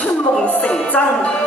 春梦成真。